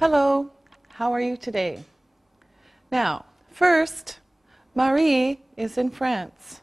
Hello, how are you today? Now, first, Marie is in France.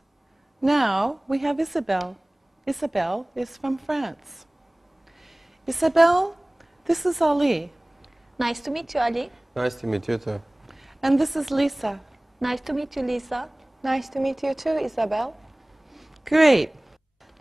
Now we have Isabel. Isabel is from France. Isabel, this is Ali, Nice to meet you, Ali. Nice to meet you too. and this is Lisa. Nice to meet you, Lisa. Nice to meet you too, Isabel. Great.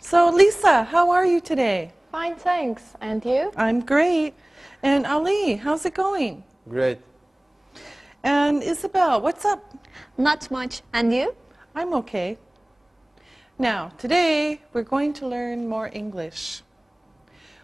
So, Lisa, how are you today? Fine, thanks. And you? I'm great. And Ali, how's it going? Great. And Isabel, what's up? Not much. And you? I'm okay. Now, today we're going to learn more English.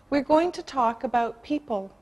We're going to talk about people.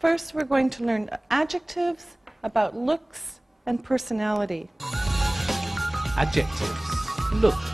First, we're going to learn adjectives about looks and personality. Adjectives. Looks.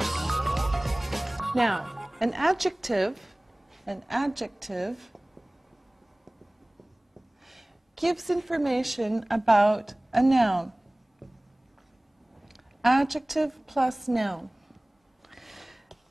Now, an adjective, an adjective gives information about a noun. Adjective plus noun.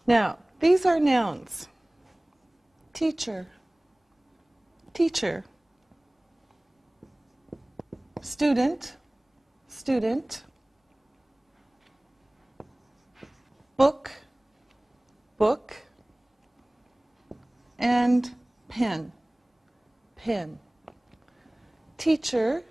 Now, these are nouns. Teacher, teacher. Student, student. Book, book. And pen, pen. Teacher,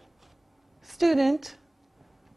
student,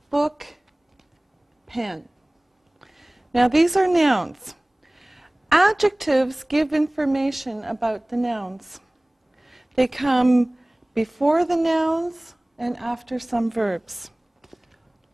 book, pen. Now these are nouns. Adjectives give information about the nouns. They come before the nouns and after some verbs.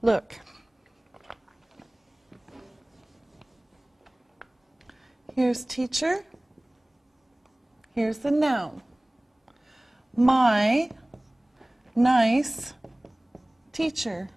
Look. Here's teacher. Here's the noun. My nice teacher.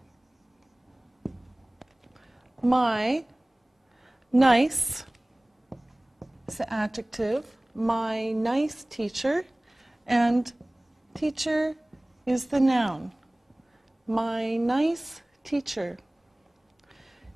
My nice is the adjective. My nice teacher. And teacher is the noun. My nice teacher.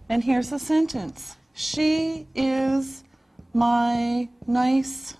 And here's a sentence. She is my nice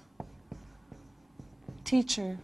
teacher.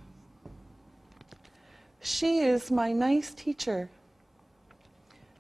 She is my nice teacher.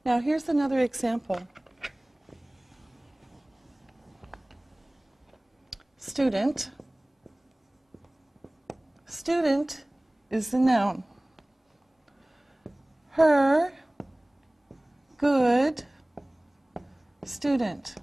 Now, here's another example. Student. Student is the noun. Her good student.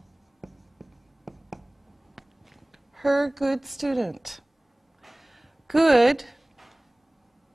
Her good student. Good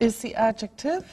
is the adjective,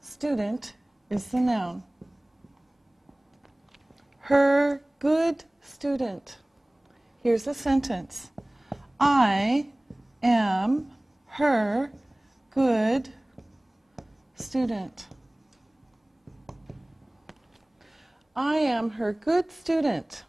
student is the noun. Her good student. Here's a sentence I am her good student. I am her good student.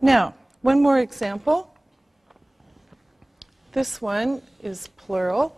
Now, one more example. This one is plural.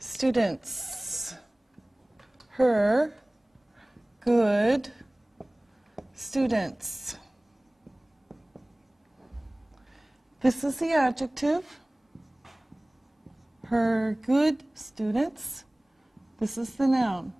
Students. Her good students. This is the adjective. Her good students. This is the noun.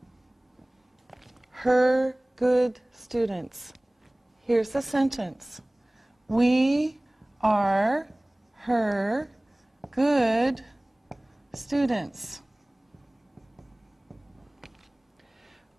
Her good students. Here's the sentence. We are her good students.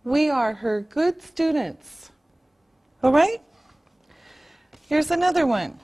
We are her good students. All right? Here's another one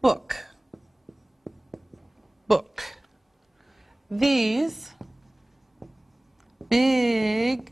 book. Book. These big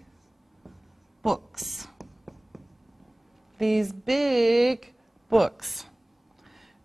books. These big books.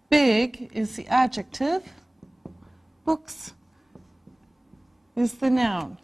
Big is the adjective. Books is the noun.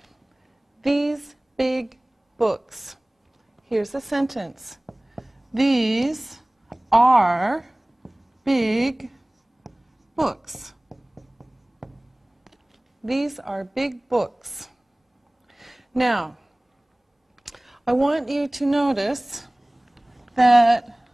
These big books. Here's a sentence. These are big books. These are big books. Now, I want you to notice that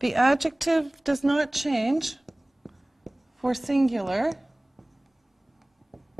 the adjective does not change for singular.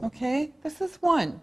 Okay, this is one.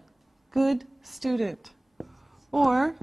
good student, or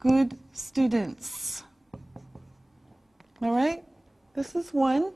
good students. All right? This is one,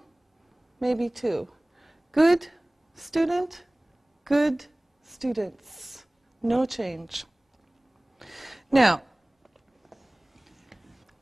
maybe two. Good student, good students. No change. Now,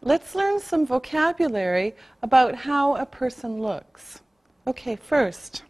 let's learn some vocabulary about how a person looks. Okay, first,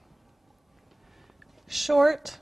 short,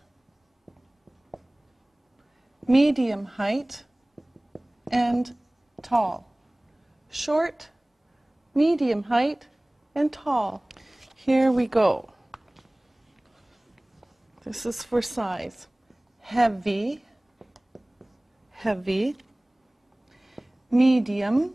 medium height, and tall. Short, medium height, and tall. Here we go. This is for size. Heavy, heavy, medium,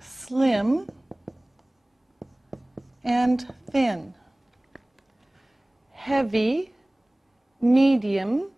slim, and thin. Heavy, medium,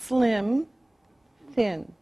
slim, thin.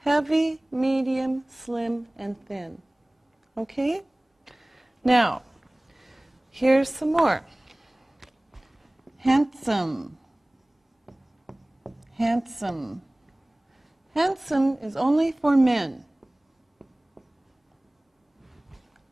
Heavy, medium, slim, and thin. Okay? Now, here's some more. Handsome. Handsome. Handsome is only for men.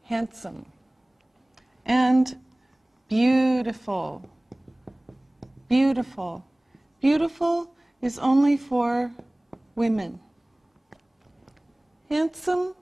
Handsome. And beautiful. Beautiful. Beautiful is only for women. Handsome,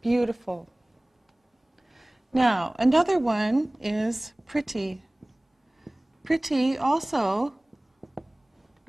beautiful. Now, another one is pretty. Pretty also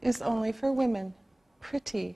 is only for women. Pretty.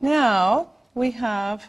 Now we have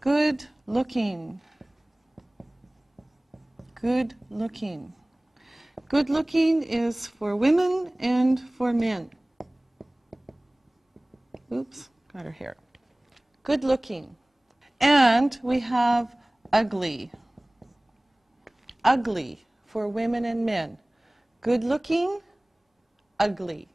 good looking. Good looking. Good looking is for women and for men. Oops, got her hair. Good looking. And we have ugly. Ugly for women and men. Good looking, ugly.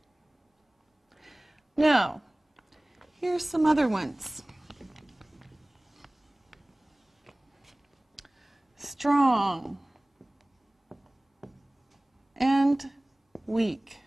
Now, here's some other ones. Strong and weak.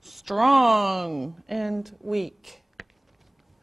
Strong and weak.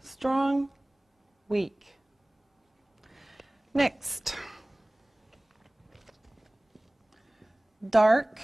Strong, weak. Next. Dark,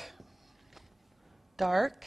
dark,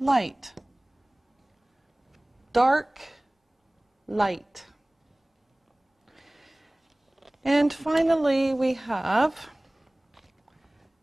light. Dark, light. And finally, we have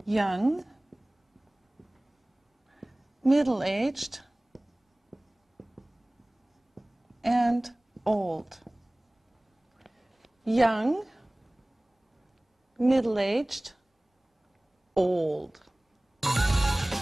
young, middle aged, and old. Young, middle aged, old.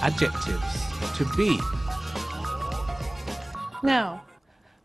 Adjectives. To be. Now,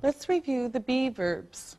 let's review the be verbs.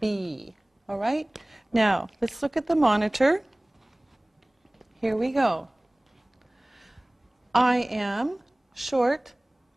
Be, all right? Now, let's look at the monitor. Here we go. I am short,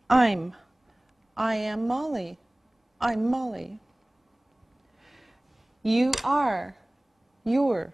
I'm. I am Molly. I'm Molly. You are, you're.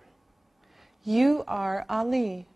You are Ali.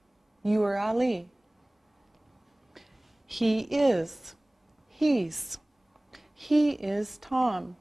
You are Ali. He is, he's. He is Tom.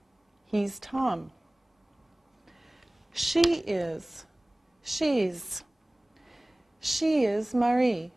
He's Tom. She is, she's. She is Marie.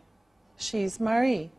She's Marie.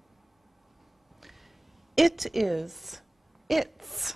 It is, it's.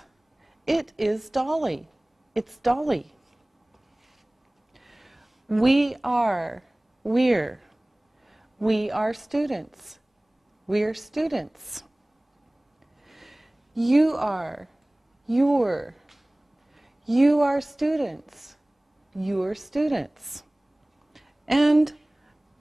It is Dolly. It's Dolly. We are, we're. We are students. We're students. You are, you're. You are students. You're students. And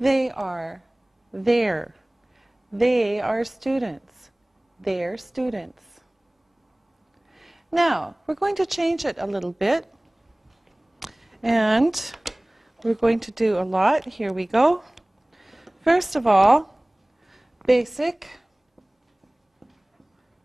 they are, they're. They are students. They're students. Now, we're going to change it a little bit. And we're going to do a lot. Here we go. First of all, basic,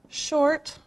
short,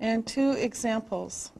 and two examples.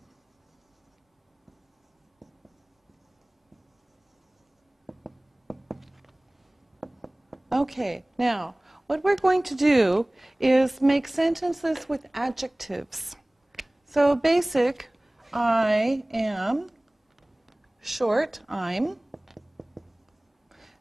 Okay, now what we're going to do is make sentences with adjectives. So basic, I am short, I'm.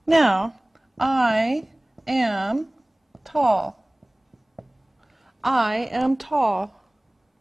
Now, I am tall. I am tall.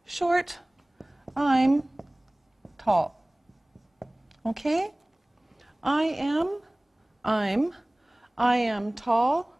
Short, I'm tall. Okay? I am, I'm, I am tall,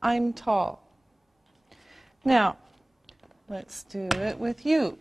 I'm tall. Now, let's do it with you.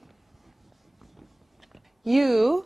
You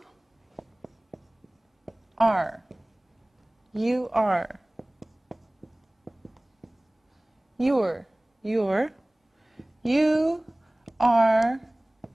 are. You are. You're. You're. You are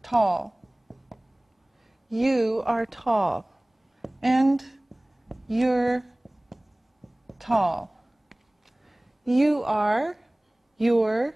tall. You are tall. And you're tall. You are, you're,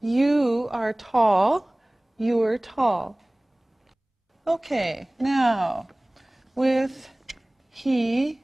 you are tall, you're tall. Okay, now with he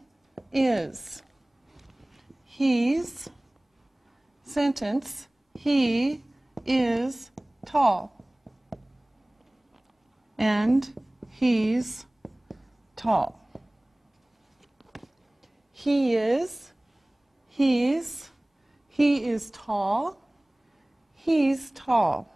is. He's sentence, he is tall. And he's tall. He is, he's, he is tall, he's tall.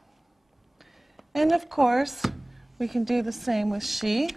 And of course, we can do the same with she.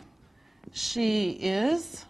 She is,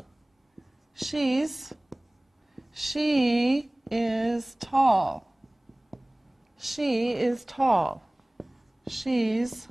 she's, she is tall. She is tall. She's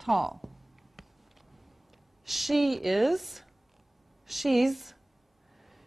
tall. She is, she's,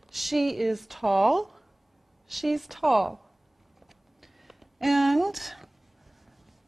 she is tall, she's tall. And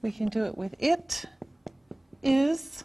we can do it with it is,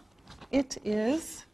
it is,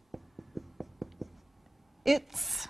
it's,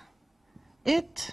it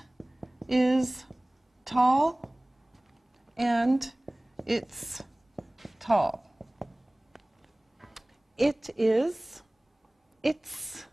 is tall, and it's tall. It is, it's,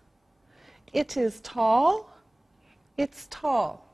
it is tall, it's tall.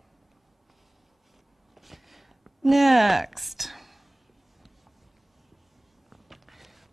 Next.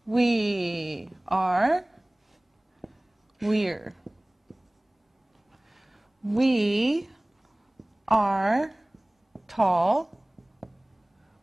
We are, we're. We are tall.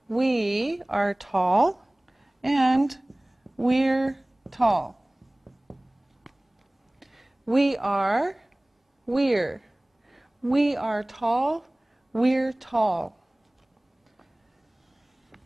We are tall. And we're tall. We are, we're. We are tall, we're tall.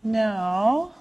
Now,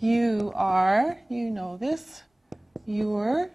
you are, you know this, you're,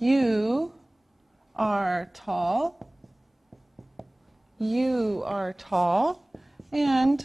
you are tall, you are tall, and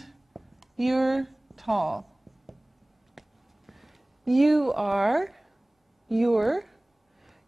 you're tall. You are, you're,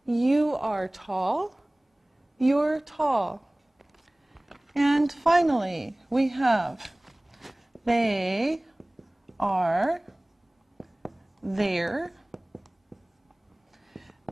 you are tall, you're tall. And finally, we have they are they're.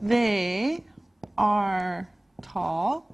They are tall.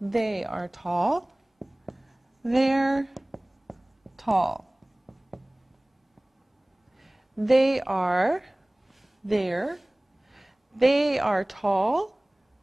They are tall. They're tall. They are they're. They are tall.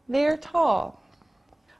They're tall.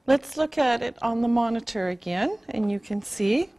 Let's look at it on the monitor again, and you can see.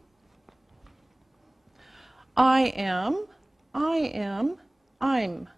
I am, I am, I'm.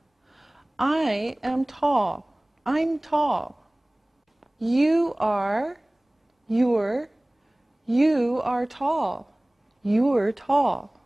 I am tall. I'm tall. You are, you're, you are tall. You're tall.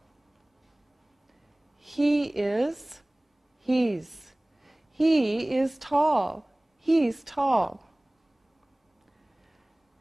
He is, he's. He is tall. He's tall.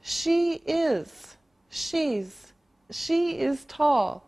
She is, she's. She is tall.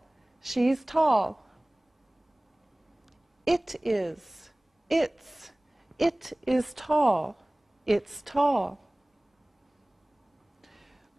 She's tall. It is, it's. It is tall. It's tall.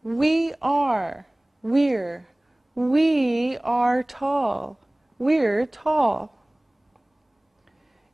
We are, we're. We are tall. We're tall.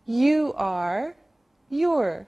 You are, you're.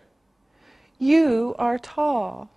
You are tall.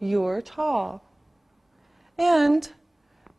You're tall. And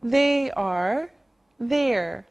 they are, they're.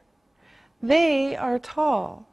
They are tall.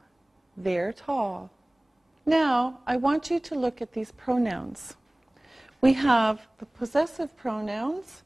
They're tall. Now, I want you to look at these pronouns. We have the possessive pronouns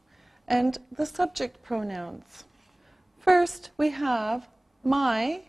and the subject pronouns. First, we have my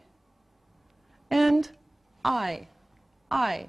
and I. I.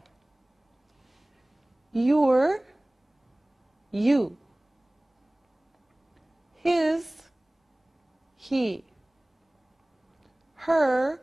Your, you. His, he. Her,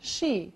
she.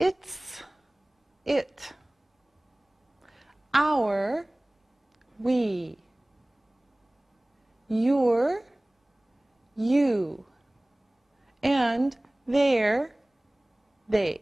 It's, it. Our, we. Your, you. And their, they.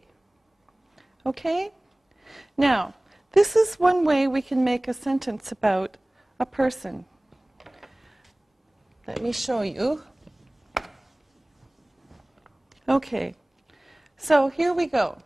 Okay? Now, this is one way we can make a sentence about a person. Let me show you. Okay, so here we go.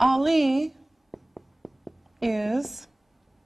Ali is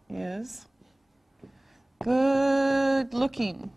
is good looking.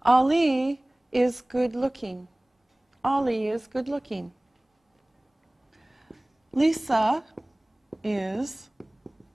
Ali is good looking. Ali is good looking. Lisa is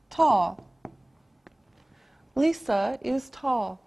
tall. Lisa is tall.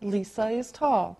Lisa is tall.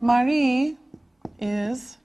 Marie is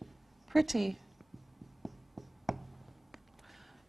pretty.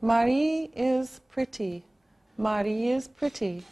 Marie is pretty. Marie is pretty.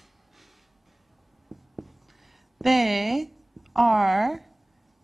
They are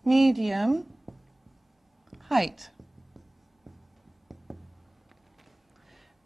medium height.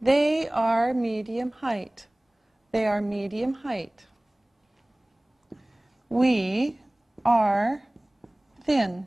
They are medium height. They are medium height. We are thin.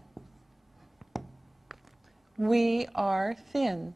We are thin.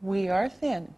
We are thin.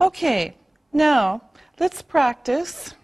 Okay, now let's practice.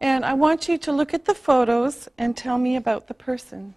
And I want you to look at the photos and tell me about the person.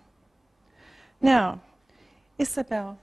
Now, Isabel,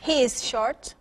He is short.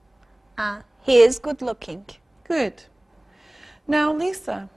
Uh, he is good looking. good. Now, Lisa,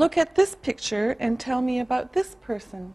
look at this picture and tell me about this person.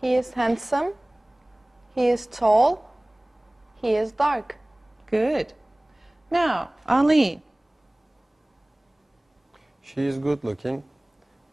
He is handsome. He is tall. He is dark. Good. Now, Ali, She is good looking.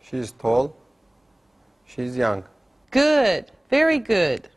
She is tall. She is young. good. Very good.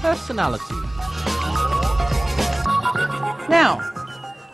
Personality. Now,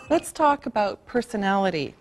let's talk about personality.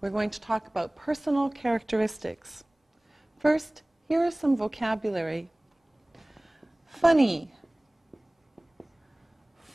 We're going to talk about personal characteristics. First, here is some vocabulary. Funny.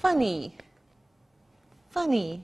Funny. Funny.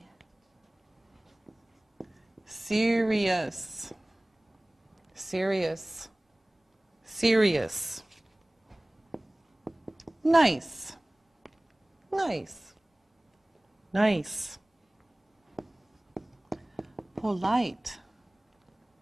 Serious. Serious. Serious. Nice. Nice. Nice. Polite.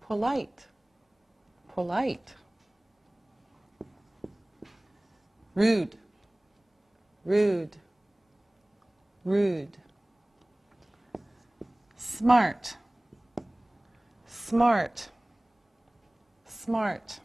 Polite. Polite. Rude. Rude. Rude. Smart. Smart. Smart.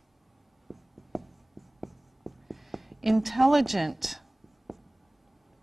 Intelligent.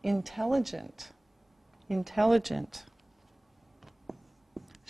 Intelligent. Intelligent.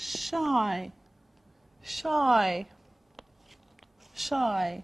Shy. Shy. Shy.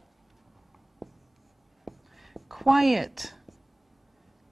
Quiet.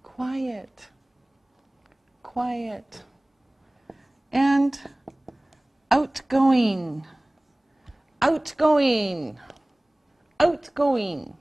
Quiet. Quiet. And outgoing. Outgoing. Outgoing.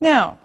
Now,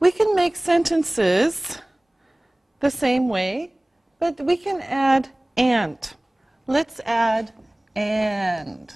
we can make sentences the same way, but we can add and. Let's add and.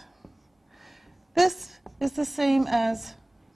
This is the same as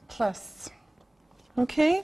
plus. Okay?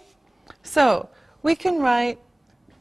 So we can write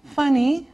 funny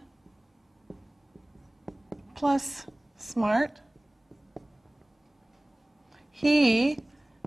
plus smart. He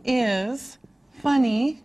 is funny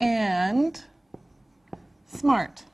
and smart.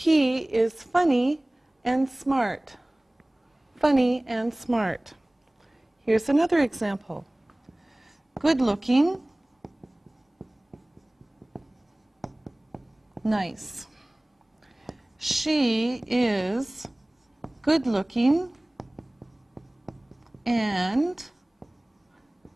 He is funny and smart. Funny and smart. Here's another example. Good looking. Nice. She is good looking and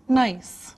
nice.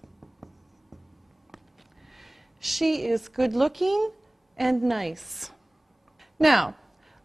She is good looking and nice. Now,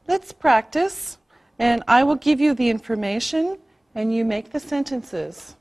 let's practice, and I will give you the information, and you make the sentences.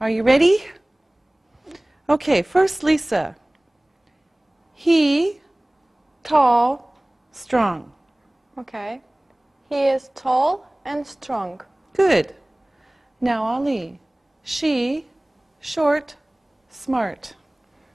Are you ready? Okay, first, Lisa. He, tall, strong. Okay. He is tall and strong. Good. Now, Ali. She, short, smart.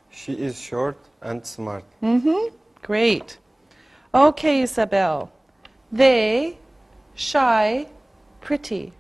She is short and smart. Mm-hmm. Great. Okay, Isabel. They, shy, pretty.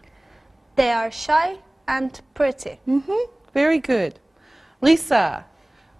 They are shy and pretty. Mm-hmm. Very good. Lisa.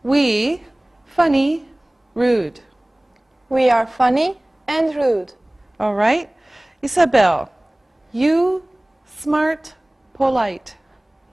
We, funny, rude. We are funny and rude. All right. Isabel. You, smart, polite.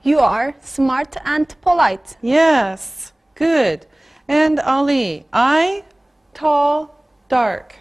You are smart and polite. Yes. Good. And Ali. I, tall, dark.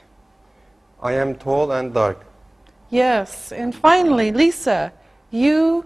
I am tall and dark. Yes. And finally, Lisa. You,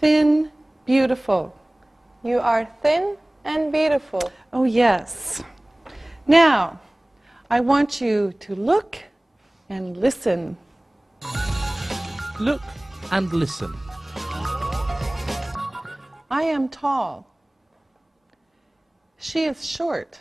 thin, beautiful. You are thin and beautiful. Oh, yes. Now, I want you to look and listen. Look and listen. I am tall. She is short.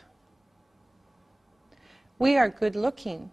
We are good looking.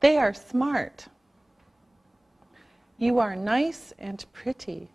They are smart. You are nice and pretty.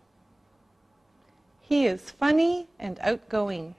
He is funny and outgoing.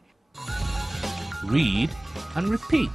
Read and repeat.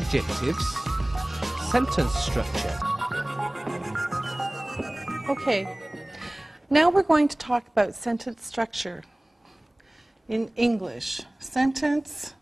Adjectives. Sentence structure. Okay, now we're going to talk about sentence structure in English. Sentence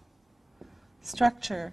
structure.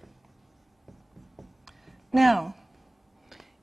Now,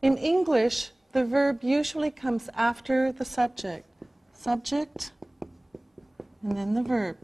in English, the verb usually comes after the subject. Subject, and then the verb.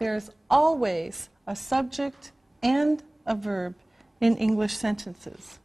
There's always a subject and a verb in English sentences.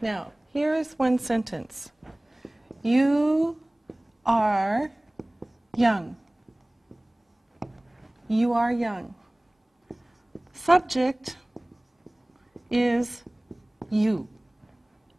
Now, here is one sentence. You are young. You are young. Subject is you.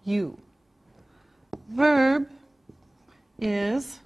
You. Verb is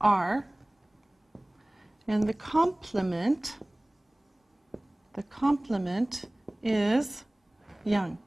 are. And the complement, the complement is young.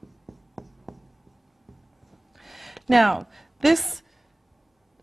Now, this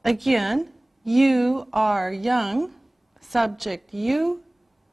again, you are young, subject you,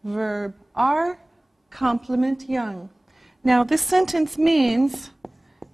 verb are, complement young. Now, this sentence means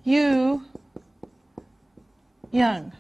you young.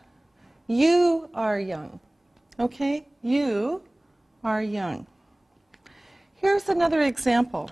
You are young. Okay? You are young. Here's another example.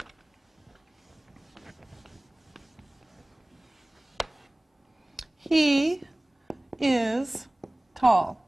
He is tall.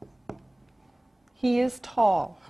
He is tall.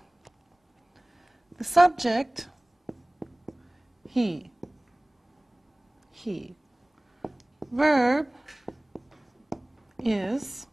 The subject, he. He. Verb is,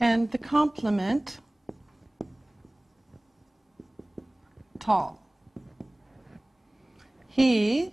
and the complement, tall. He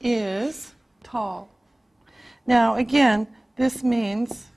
is tall. Now, again, this means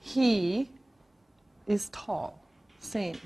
he is tall. Same.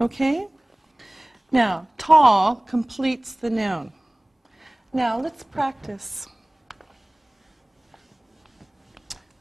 Okay? Now, tall completes the noun. Now, let's practice.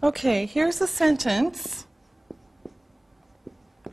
Okay, here's a sentence.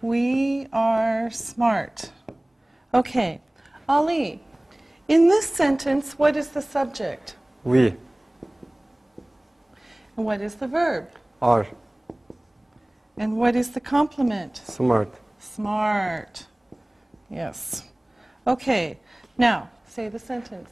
We are smart. Okay, Ali, in this sentence, what is the subject? We And what is the verb? are And what is the complement? smart. Smart. Yes. Okay, now say the sentence.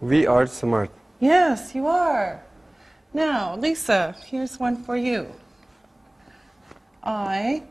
We are smart. Yes, you are. Now, Lisa, here's one for you. I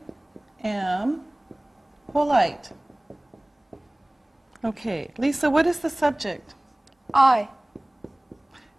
am polite. Okay, Lisa, what is the subject? I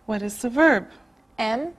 What is the verb? am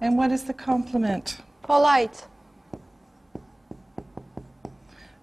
And what is the complement? polite.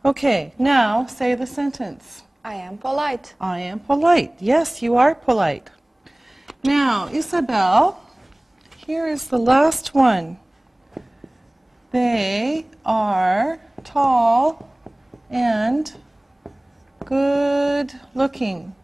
Okay, now say the sentence. I am polite. I am polite. Yes, you are polite. Now, Isabel, here is the last one. They are tall and good looking.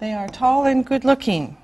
They are tall and good looking.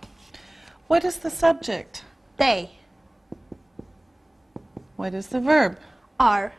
What is the subject? They What is the verb? are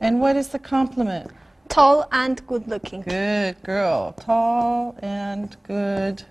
And what is the complement? tall and good looking. Good girl. Tall and good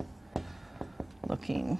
looking.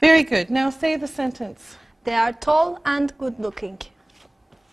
Very good. Now say the sentence. They are tall and good looking.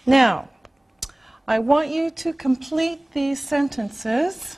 Now, I want you to complete these sentences.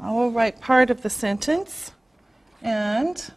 I will write part of the sentence and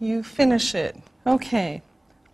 you finish it. Okay.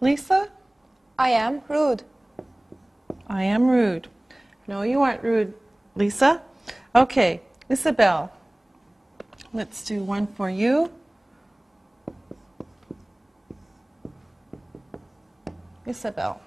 Lisa? I am rude. I am rude. No, you aren't rude, Lisa. Okay, Isabel. Let's do one for you. Isabel.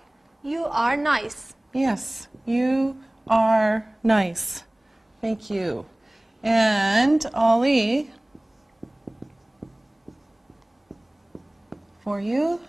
You are nice. Yes, you are nice. Thank you. And Ali, for you.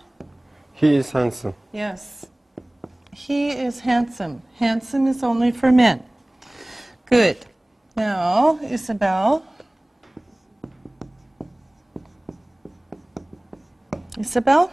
He is handsome. Yes. He is handsome. Handsome is only for men. Good. Now, Isabel. Isabel?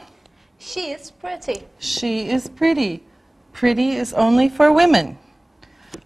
She is pretty. She is pretty. Pretty is only for women.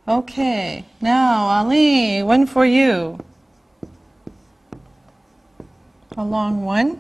Okay. Now, Ali, one for you. A long one.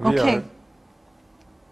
We Okay. are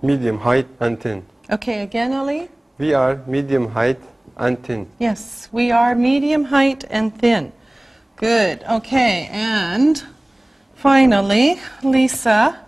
medium height and thin. Okay, again, Ali. We are medium height and thin. Yes, we are medium height and thin. Good. Okay, and finally, Lisa.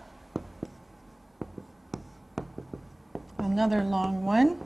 Another long one.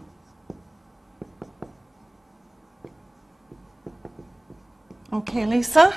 Okay, Lisa.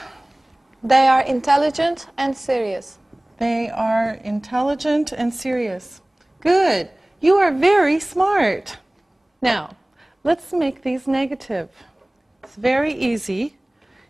They are intelligent and serious. They are intelligent and serious. Good. You are very smart. Now, let's make these negative. It's very easy.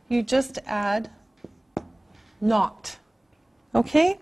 You just add not. Okay?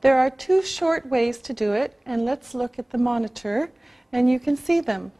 There are two short ways to do it, and let's look at the monitor and you can see them.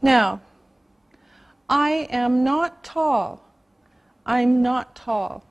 Now, I am not tall. I'm not tall.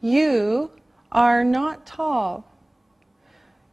You are not tall.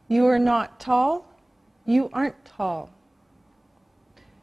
You are not tall. You aren't tall.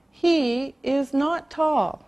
He is not tall.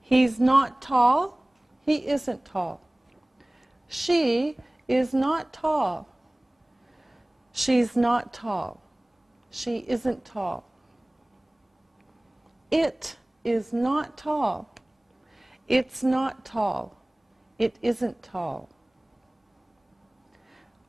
He's not tall. He isn't tall. She is not tall. She's not tall. She isn't tall. It is not tall. It's not tall. It isn't tall.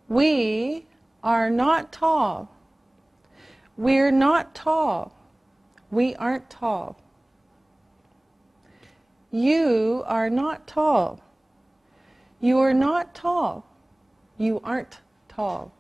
We are not tall. We're not tall. We aren't tall. You are not tall. You are not tall. You aren't tall.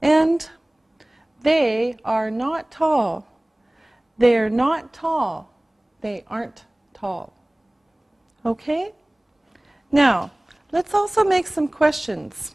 And they are not tall. They're not tall. They aren't tall. Okay? Now, let's also make some questions.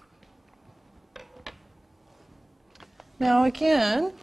Now, again,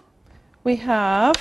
we have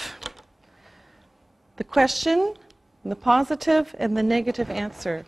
the question, the positive, and the negative answer.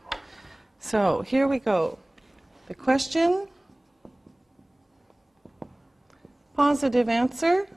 So here we go. The question, positive answer,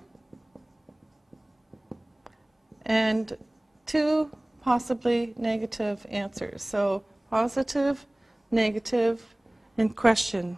and two possibly negative answers. So positive, negative, and question.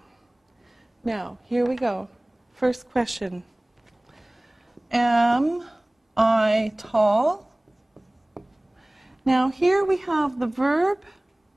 Now, here we go. First question Am I tall? Now, here we have the verb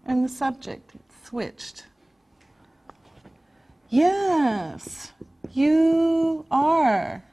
and the subject. It's switched. Yes, you are.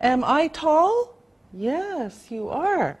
Am I tall? Yes, you are.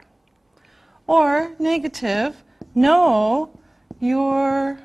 Or negative, no, you're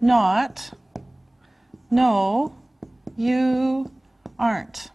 not. No, you aren't.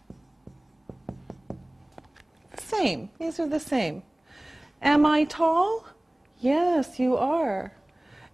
Same. These are the same. Am I tall? Yes, you are.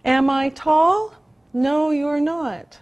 Am I tall? No, you're not.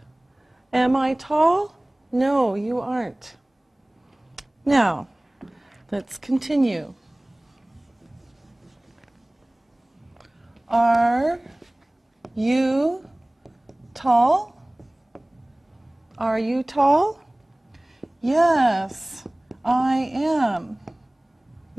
Am I tall? No, you aren't. Now, let's continue. Are you tall? Are you tall? Yes, I am.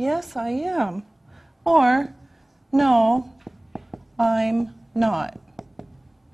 Yes, I am. Or, no, I'm not.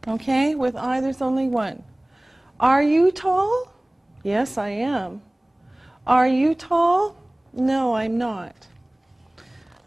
Okay, with I, there's only one. Are you tall? Yes, I am. Are you tall? No, I'm not.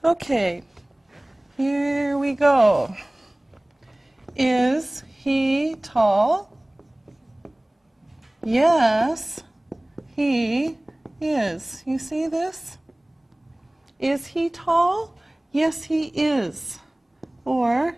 Okay, here we go. Is he tall? Yes, he is. You see this? Is he tall? Yes, he is. Or,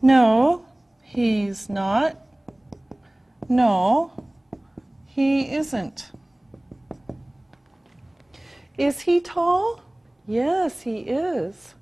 no, he's not. No, he isn't. Is he tall? Yes, he is.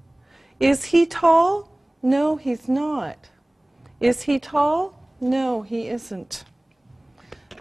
Is he tall? No, he's not. Is he tall? No, he isn't.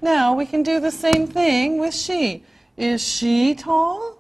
Now we can do the same thing with she. Is she tall?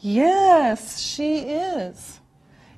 Yes, she is.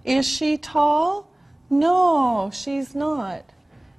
Is she tall? No, she's not.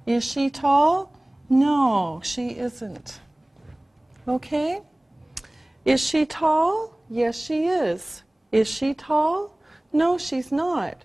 Is she tall? No, she isn't. Okay? Is she tall? Yes, she is. Is she tall? No, she's not.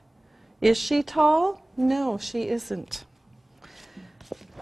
Is she tall? No, she isn't.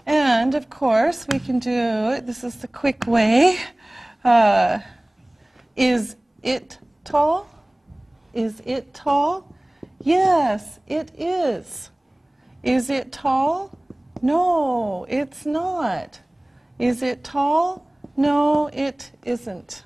And of course, we can do. This is the quick way. Uh, is it tall? Is it tall? Yes, it is. Is it tall? No, it's not. Is it tall? No, it isn't.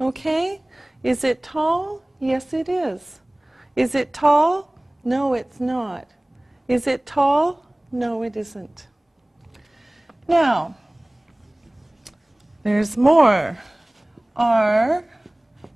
Okay? Is it tall? Yes, it is. Is it tall? No, it's not. Is it tall? No, it isn't. Now, there's more. Are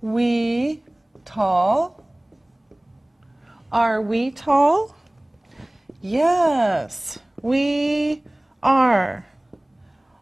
we tall? Are we tall? Yes, we are.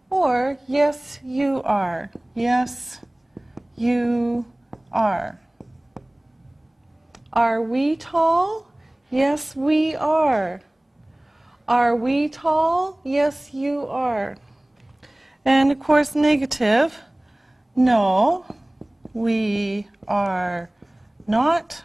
Or, yes, you are. Yes, you are. Are we tall? Yes, we are. Are we tall? Yes, you are. And of course, negative. No, we are not.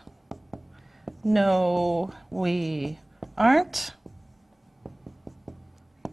No, we aren't.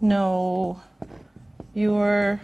No, you're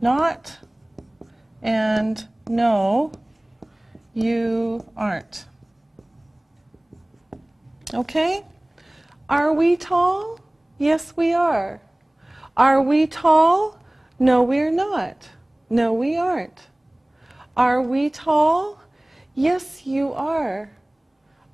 not. And no, you aren't. Okay? Are we tall? Yes, we are. Are we tall? No, we're not. No, we aren't. Are we tall? Yes, you are.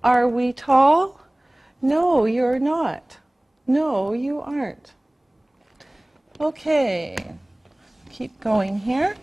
Are we tall? No, you're not. No, you aren't. Okay, keep going here.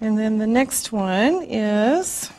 And then the next one is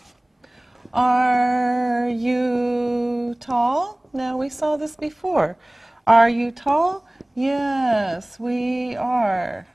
Are you tall? Now, we saw this before. Are you tall? Yes, we are.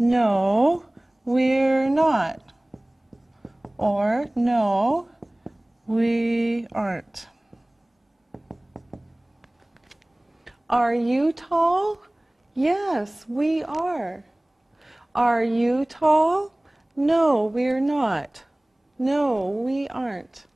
No, we're not. Or no, we aren't. Are you tall? Yes, we are. Are you tall? No, we're not. No, we aren't.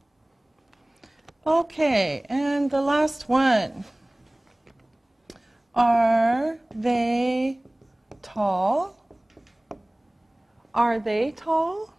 Okay, and the last one. Are they tall? Are they tall?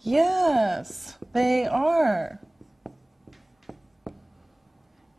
Yes, they are.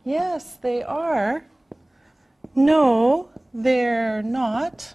Yes, they are. No, they're not.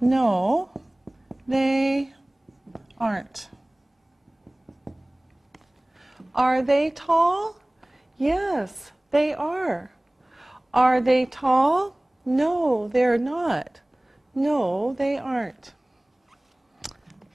No, they aren't. Are they tall? Yes, they are. Are they tall? No, they're not. No, they aren't.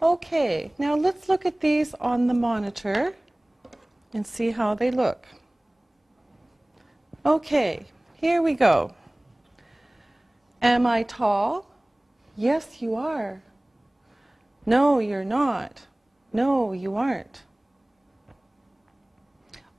Okay, now let's look at these on the monitor and see how they look. Okay, here we go. Am I tall? Yes, you are. No, you're not. No, you aren't.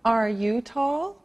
Are you tall?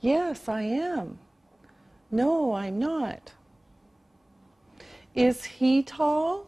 Yes, I am. No, I'm not. Is he tall?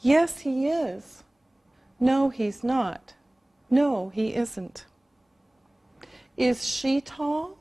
Yes, he is. No, he's not. No, he isn't. Is she tall?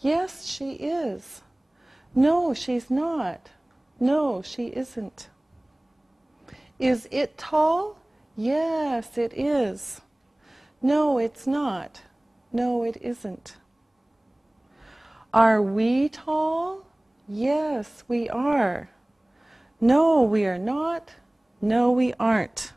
Yes, she is. No, she's not. No, she isn't. Is it tall? Yes, it is. No, it's not. No, it isn't. Are we tall? Yes, we are. No, we are not. No, we aren't.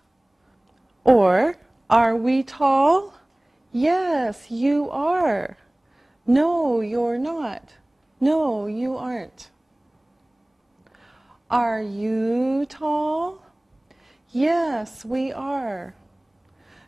Or, are we tall? Yes, you are. No, you're not. No, you aren't. Are you tall? Yes, we are.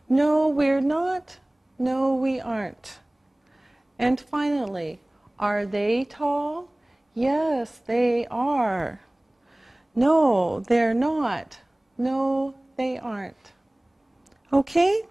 No, we're not. No, we aren't. And finally, are they tall? Yes, they are. No, they're not. No, they aren't. Okay?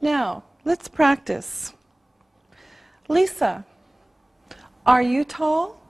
Now, let's practice. Lisa, are you tall?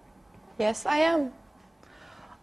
Yes, I am.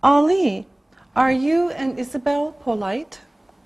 Ali, are you and Isabel polite?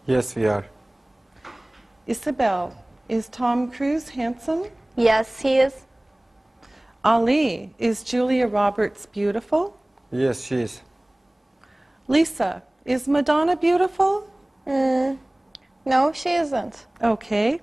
Yes, we are. Isabel, is Tom Cruise handsome? Yes, he is. Ali, is Julia Roberts beautiful? Yes, she is. Lisa, is Madonna beautiful? Mm, no, she isn't. Okay.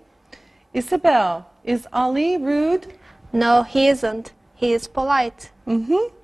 Isabel, is Ali rude? No, he isn't. He is polite. Mm-hmm.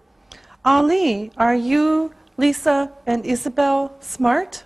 Ali, are you, Lisa, and Isabel smart?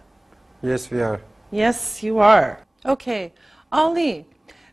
Yes, we are. Yes, you are. Okay. Ali,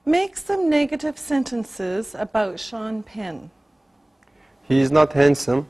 make some negative sentences about Sean Penn. He is not handsome.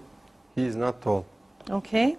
He is not tall. Okay.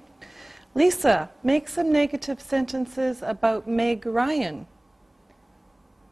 Lisa, make some negative sentences about Meg Ryan.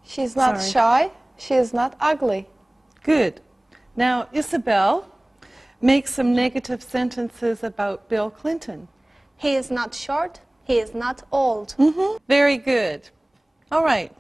She's not Sorry. shy. She is not ugly. Good. Now, Isabel, make some negative sentences about Bill Clinton. He is not short. He is not old. Mm-hmm. Very good. All right.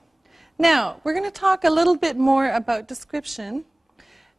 Now, we're going to talk a little bit more about description.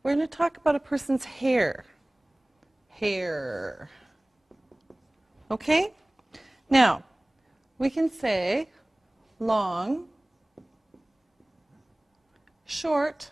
We're going to talk about a person's hair. Hair. Okay? Now, we can say long, short,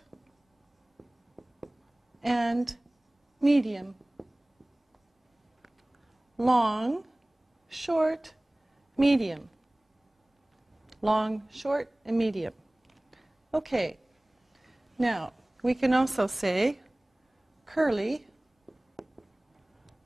and medium. Long, short, medium. Long, short, and medium. Okay. Now, we can also say curly,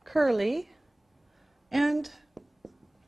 curly, and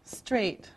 straight.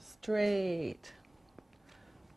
Straight.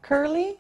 Curly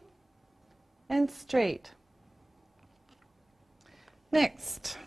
and straight. Next,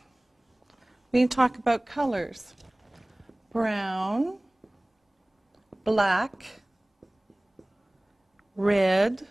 we can talk about colors. Brown, black, red,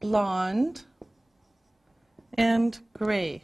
blonde, and gray.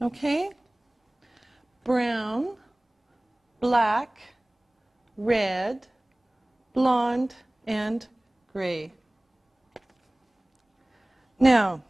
Okay? Brown, black, red, blonde, and gray. Now,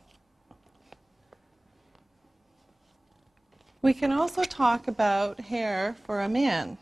we can also talk about hair for a man.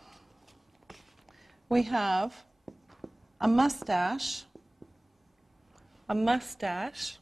We have a mustache, a mustache,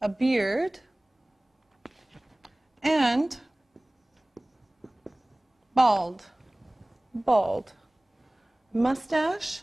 a beard, and bald. Bald. Mustache,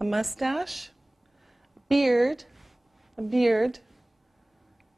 a mustache, beard, a beard,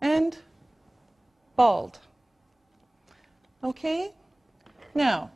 and bald. Okay? Now,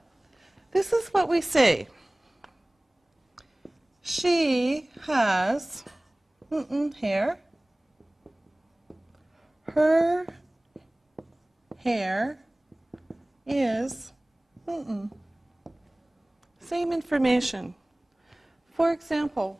this is what we say. She has mm-mm, hair. Her hair is mm-mm. same information. For example,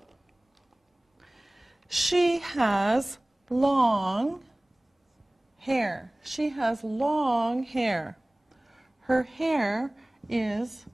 she has long hair. She has long hair. Her hair is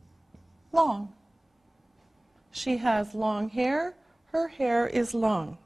long. She has long hair. Her hair is long.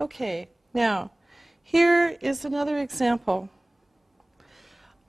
Okay, now here is another example.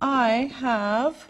I have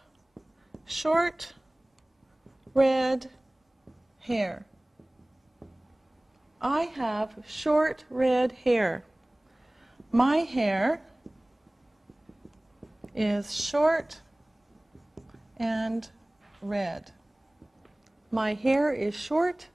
short red hair. I have short red hair. My hair is short and red. My hair is short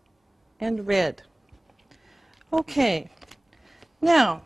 and red. Okay, now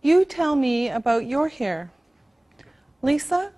you tell me about your hair. Lisa?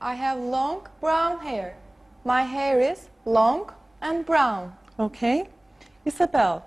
I have long brown hair. My hair is long and brown. Okay. Isabel?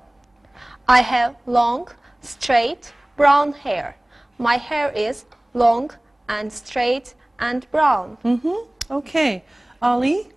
I have long, straight, brown hair. My hair is long and straight and brown. Mm-hmm. Okay. Ali?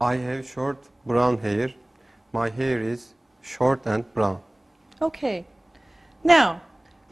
I have short brown hair. My hair is short and brown. Okay. Now,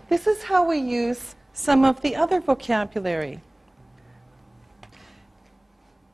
this is how we use some of the other vocabulary.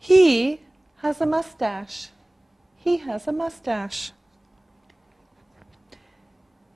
He has a mustache. He has a mustache.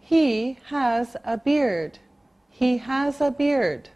He has a beard. He has a beard.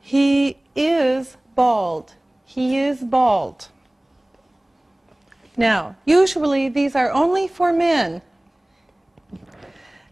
He is bald. He is bald. Now, usually these are only for men.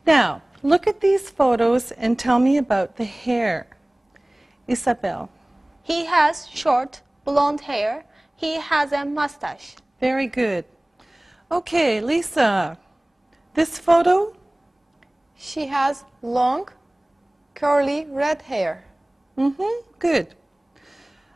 Now, look at these photos and tell me about the hair. Isabel. He has short blonde hair. He has a mustache. Very good. Okay, Lisa. This photo? She has long, curly red hair. Mm-hmm. Good.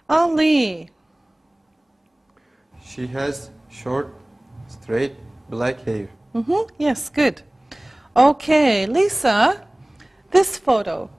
Ali. She has short, straight, black hair. Mm-hmm. Yes, good. Okay, Lisa. This photo.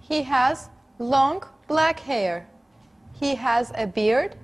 He has long black hair. He has a beard.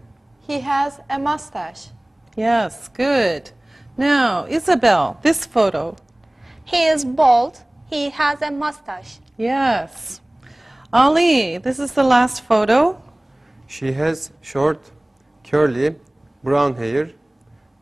He has a mustache. Yes, good. Now, Isabel, this photo. He is bald. He has a mustache. Yes. Ali, this is the last photo. She has short, curly, brown hair,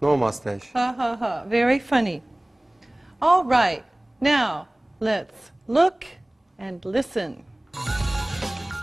no mustache. Ha ha ha. Very funny. All right. Now, let's look and listen.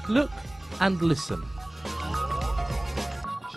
Look and listen.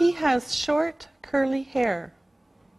He has short, curly hair.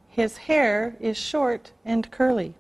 His hair is short and curly.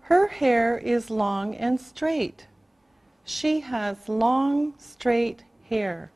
Her hair is long and straight. She has long, straight hair.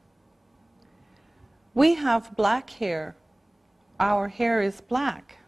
We have black hair. Our hair is black.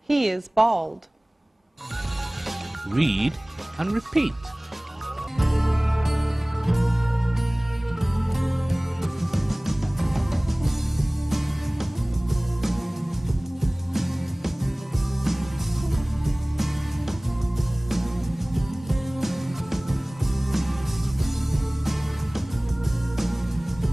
He is bald. Read and repeat.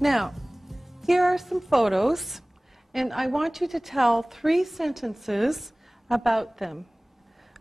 Now, here are some photos, and I want you to tell three sentences about them.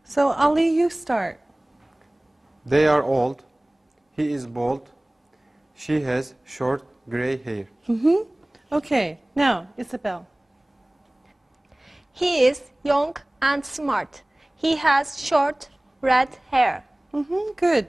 So, Ali, you start. They are old. He is bald. She has short gray hair. Mhm. Okay, now, Isabel. He is young and smart. He has short red hair. hmm good.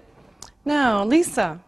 Now, Lisa.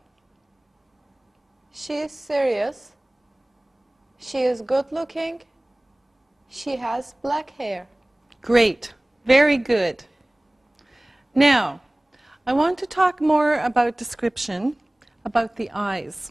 She is serious. She is good looking. She has black hair. Great. Very good. Now, I want to talk more about description, about the eyes.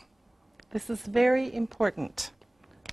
This is very important.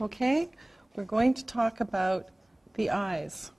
Okay? We're going to talk about the eyes.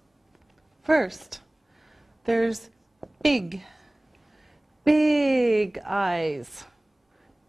First, there's big, big eyes,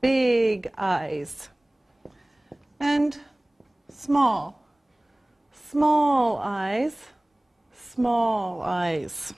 big eyes, and small, small eyes, small eyes.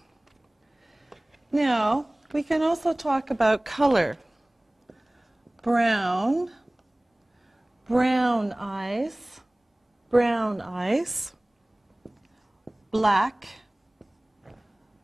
Now, we can also talk about color. Brown, brown eyes, brown eyes. Black,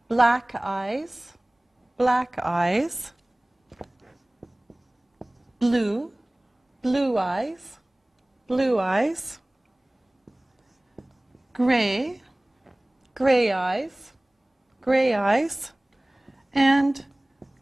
black eyes, black eyes. Blue, blue eyes, blue eyes. Gray, gray eyes, gray eyes. And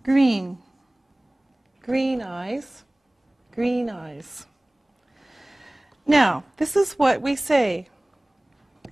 green, green eyes, green eyes. Now, this is what we say.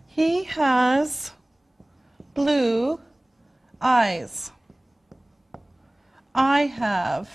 He has blue eyes. I have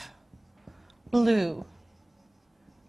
blue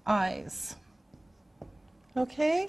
eyes. Okay?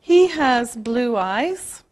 He has blue eyes.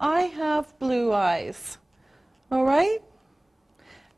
I have blue eyes. All right?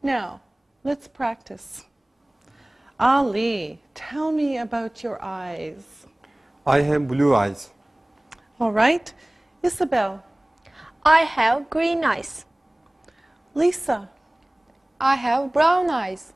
Now, let's practice. Ali, tell me about your eyes. I have blue eyes. All right? Isabel, I have green eyes. Lisa. I have brown eyes.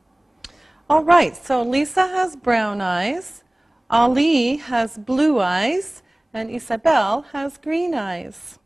All right, so Lisa has brown eyes, Ali has blue eyes, and Isabel has green eyes.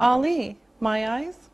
Ali, my eyes?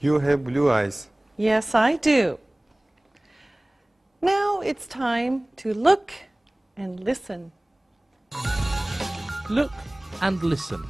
You have blue eyes. Yes, I do. Now it's time to look and listen. Look and listen.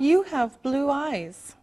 You have blue eyes.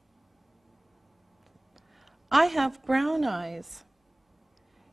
I have brown eyes.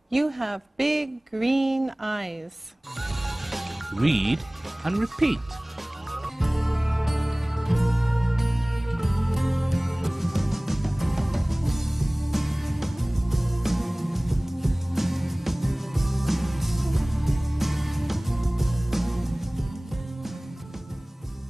You have big green eyes. Read and repeat.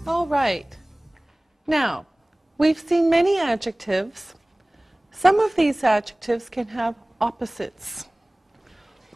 All right. Now, we've seen many adjectives. Some of these adjectives can have opposites.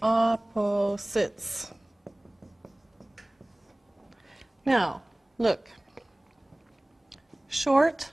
Opposites. Now, look. Short,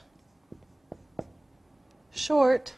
short,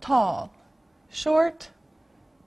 tall. Short,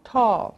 tall.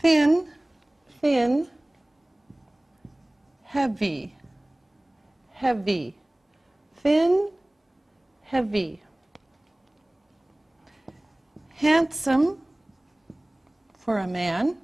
Thin, thin, heavy, heavy, thin, heavy. Handsome for a man,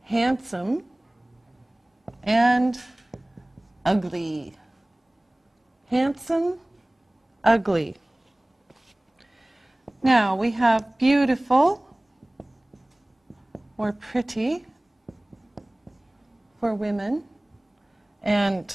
handsome, and ugly. Handsome, ugly. Now we have beautiful or pretty for women and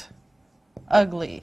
ugly.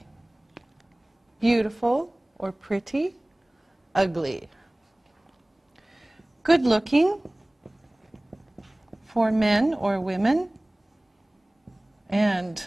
Beautiful or pretty, ugly. Good looking for men or women and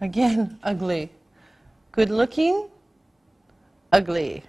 again, ugly. Good looking, ugly.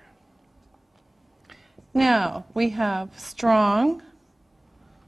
Now we have strong,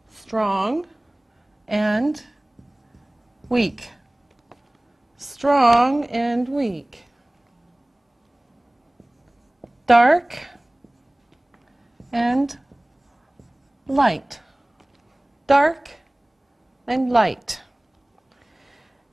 strong, and weak. Strong and weak. Dark and light. Dark and light.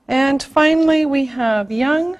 And finally, we have young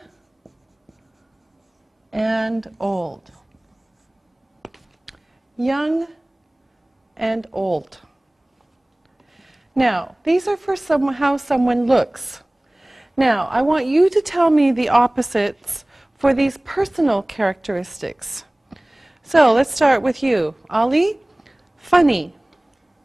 and old. Young and old. Now, these are for some, how someone looks. Now, I want you to tell me the opposites for these personal characteristics. So let's start with you. Ali, funny.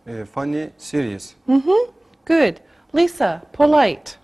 Uh, funny, serious. Mm-hmm. Good. Lisa, polite.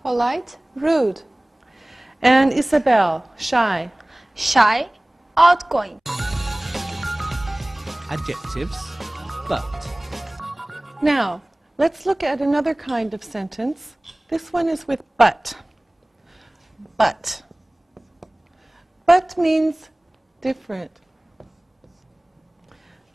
Polite, rude. And Isabel, shy. Shy, outgoing. Adjectives, but. Now, let's look at another kind of sentence. This one is with but. But. But means different.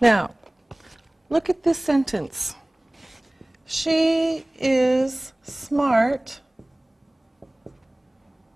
Now, look at this sentence. She is smart,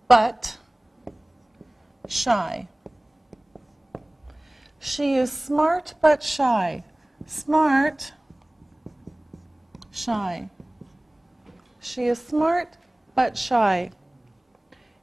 but shy. She is smart but shy. Smart, shy. She is smart but shy.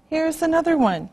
Here's another one.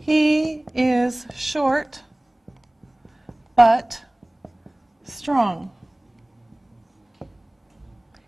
He is short but strong.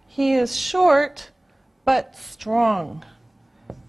He is short but strong.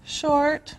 Short,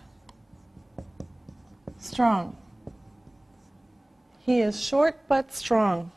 strong. He is short but strong.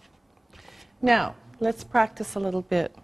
Now, let's practice a little bit.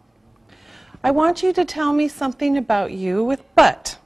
I want you to tell me something about you with but.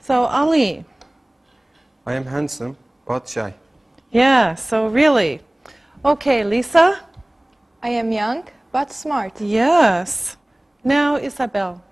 So, Ali. I am handsome, but shy. Yeah, so really. Okay, Lisa. I am young but smart. Yes. Now, Isabel.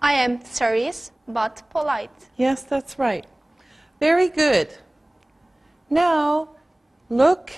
I am serious but polite. Yes, that's right. Very good. Now, look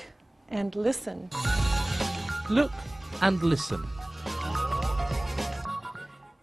and listen. Look and listen.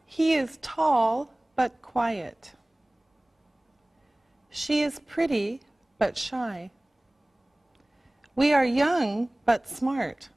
He is tall but quiet. She is pretty but shy. We are young but smart.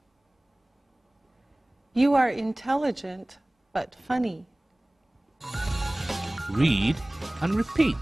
You are intelligent but funny. Read and repeat.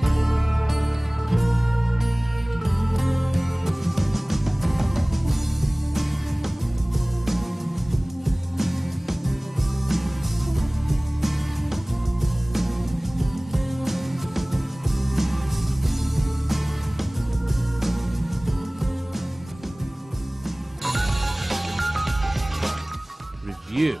Review.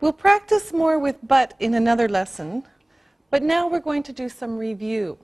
We'll practice more with but in another lesson, but now we're going to do some review.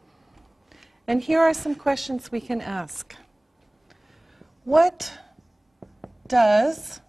And here are some questions we can ask. What does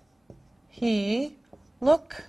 he look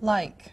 like?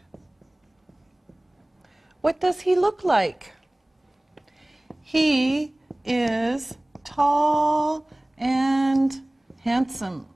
What does he look like? He is tall and handsome.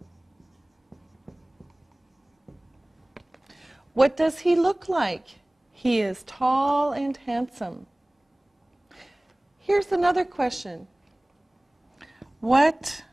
What does he look like? He is tall and handsome. Here's another question. What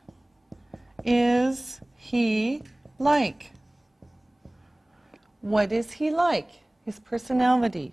is he like? What is he like? His personality.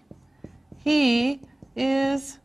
He is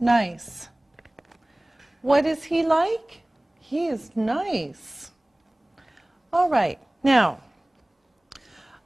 nice. What is he like? He is nice. All right, now,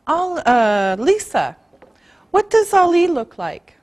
Al, uh, Lisa, what does Ali look like?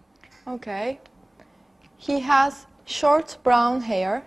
Okay. He has short brown hair.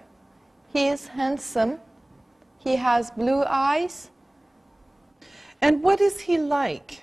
He is handsome. He has blue eyes. And what is he like?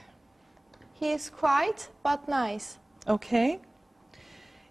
He is quiet but nice. Okay.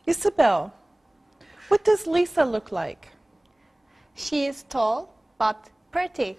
Isabel, what does Lisa look like? She is tall but pretty.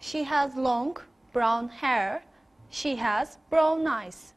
She has long brown hair. She has brown eyes.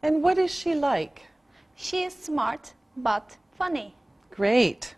And what is she like? She is smart but funny. Great.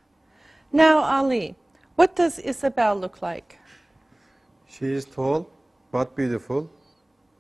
Now, Ali, what does Isabel look like? She is tall, but beautiful.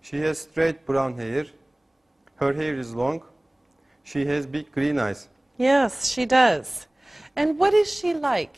She has straight brown hair. Her hair is long. She has big green eyes. Yes, she does. And what is she like?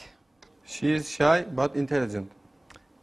She is shy, but intelligent.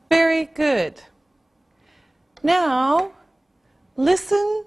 Very good. Now, Listen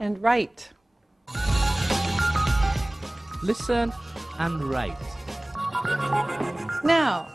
and write. Listen and write. Now,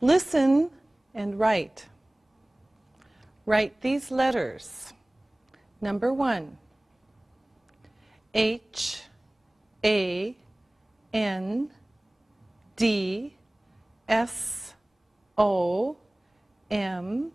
listen and write. Write these letters. Number one H A N D S O M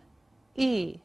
E.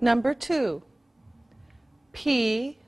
Number two P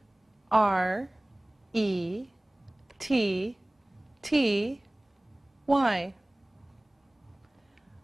R E T T Y.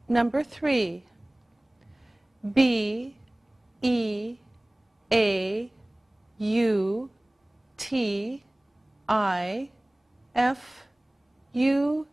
Number three B E A U T I F U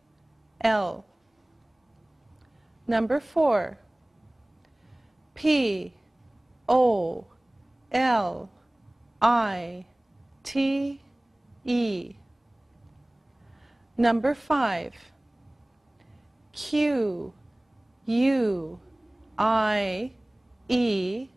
L. Number four P O L I T E. Number five Q U I E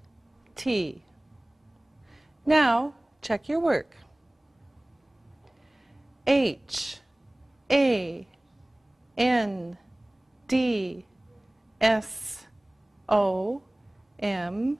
T. Now, check your work. H A N D S O M.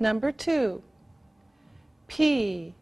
Number two. P.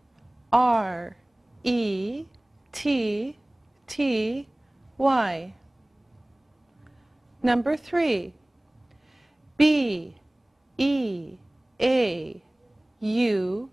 R. E. T. T. Y. Number three. B. E. A. U.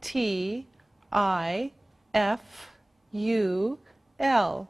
T. I. F. U. L.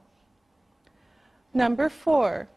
Number four.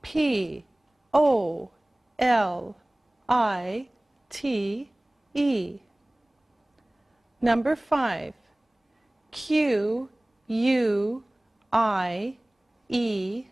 P. O L I T E. Number five. Q U I E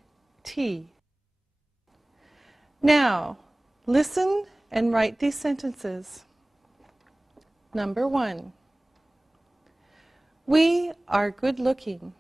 T. Now, listen and write these sentences. Number one. We are good looking.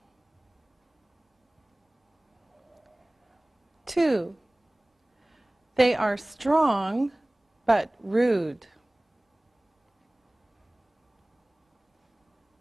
Two. They are strong but rude.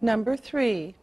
Number three.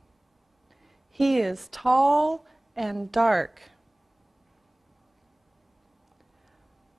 He is tall and dark.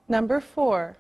Number four.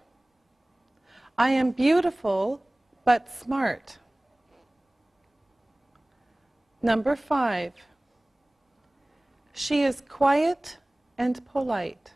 I am beautiful but smart. Number five. She is quiet and polite.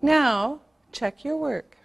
Now, check your work.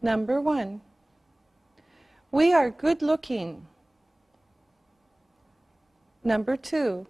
Number one. We are good looking. Number two.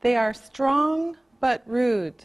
They are strong but rude.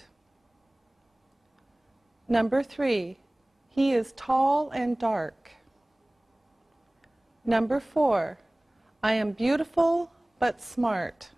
Number three. He is tall and dark. Number four. I am beautiful but smart.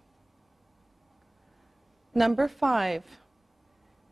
Number five.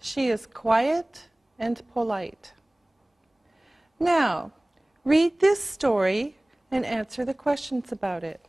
She is quiet and polite. Now, read this story and answer the questions about it.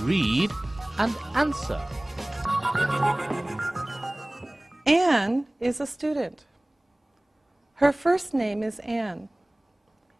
Read and answer. Anne is a student. Her first name is Anne.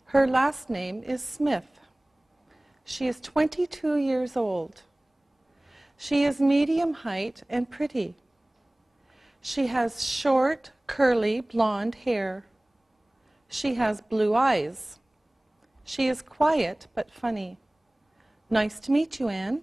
Her last name is Smith. She is 22 years old. She is medium height and pretty. She has short, curly, blonde hair. She has blue eyes. She is quiet but funny. Nice to meet you, Anne.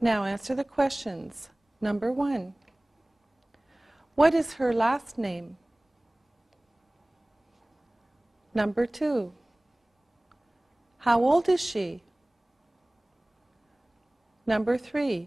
Now answer the questions. Number one. What is her last name? Number two. How old is she? Number three.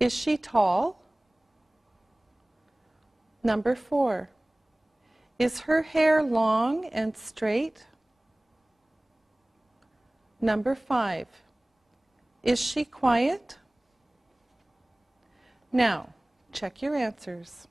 Is she tall? Number four. Is her hair long and straight? Number five. Is she quiet? Now, check your answers.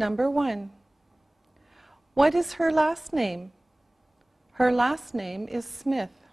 Number one. What is her last name? Her last name is Smith.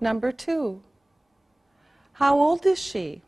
Number two. How old is she?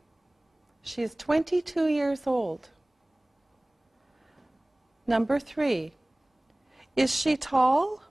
She is 22 years old. Number three. Is she tall?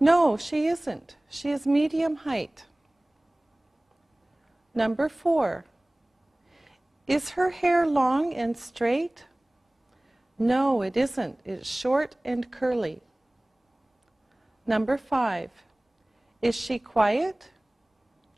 No, she isn't. She is medium height. Number four. Is her hair long and straight? No, it isn't. It's short and curly. Number five. Is she quiet?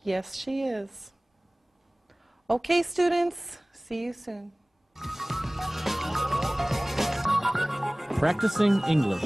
Yes, she is. Okay, students, see you soon. Practicing English.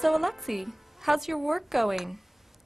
So, Alexei, how's your work going?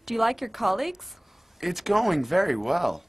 Do you like your colleagues? It's going very well.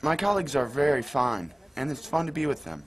My colleagues are very fine, and it's fun to be with them.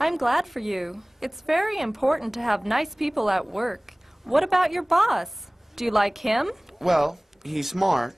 I'm glad for you. It's very important to have nice people at work. What about your boss? Do you like him? Well, he's smart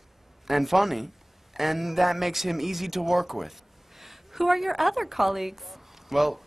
and funny, and that makes him easy to work with. Who are your other colleagues? Well,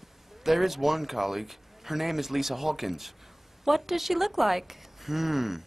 there is one colleague. Her name is Lisa Hawkins. What does she look like? Hmm.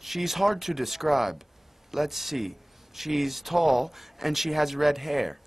She's hard to describe. Let's see. She's tall, and she has red hair.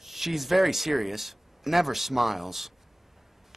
She's very serious, never smiles.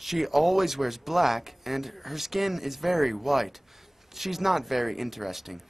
She always wears black, and her skin is very white. She's not very interesting.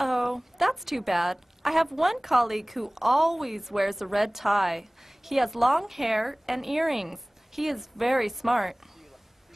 Oh, that's too bad. I have one colleague who always wears a red tie. He has long hair and earrings. He is very smart.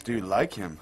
Do you like him?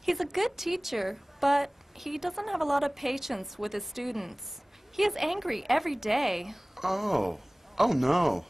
He's a good teacher, but he doesn't have a lot of patience with his students. He is angry every day. Oh. Oh no.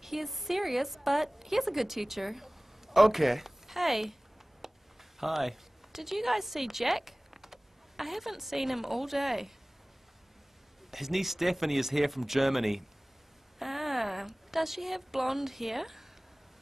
He is serious, but he is a good teacher. Okay. Hey, Hi. did you guys see Jack? I haven't seen him all day. His niece Stephanie is here from Germany. Ah, does she have blonde hair?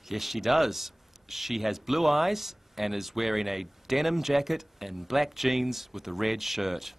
Yes, she does. She has blue eyes and is wearing a denim jacket and black jeans with a red shirt.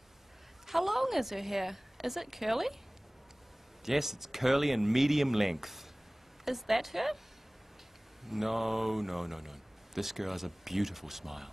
How long is her hair? Is it curly? Yes, it's curly and medium length. Is that her? No, no, no, no. This girl has a beautiful smile.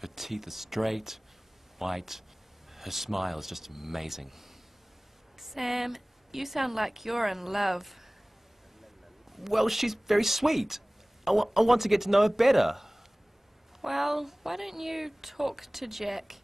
Her teeth are straight, white. Her smile is just amazing. Sam, you sound like you're in love. Well, she's very sweet. I wa- I want to get to know her better. Well, why don't you talk to Jack?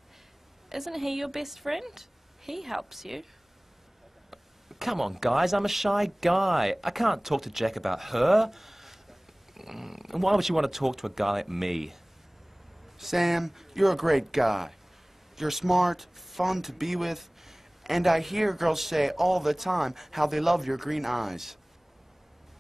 Isn't he your best friend? He helps you. Come on, guys, I'm a shy guy. I can't talk to Jack about her. Why would she want to talk to a guy like me? Sam, you're a great guy. You're smart, fun to be with, and I hear girls say all the time how they love your green eyes.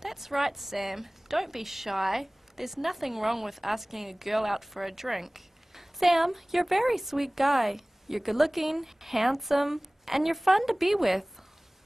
That's right, Sam. Don't be shy. There's nothing wrong with asking a girl out for a drink. Sam, you're a very sweet guy. You're good looking, handsome, and you're fun to be with.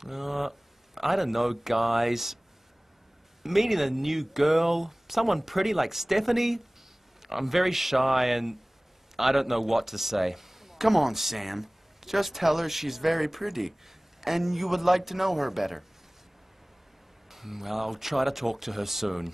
Uh, I don't know, guys. Meeting a new girl, someone pretty like Stephanie, I'm very shy and I don't know what to say. Come on, Sam. Just tell her she's very pretty, and you would like to know her better. Well, I'll try to talk to her soon.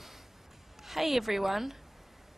Hey everyone.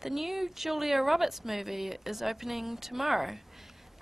The new Julia Roberts movie is opening tomorrow.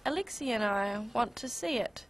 Alexi and I want to see it.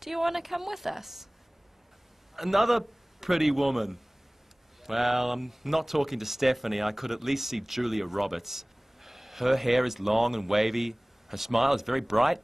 Do you want to come with us? Another pretty woman. Well, I'm not talking to Stephanie. I could at least see Julia Roberts. Her hair is long and wavy. Her smile is very bright.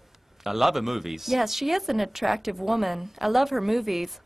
I love her movies. Yes, she is an attractive woman. I love her movies.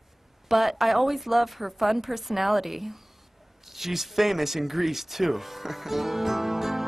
But I always love her fun personality. She's famous in Greece, too.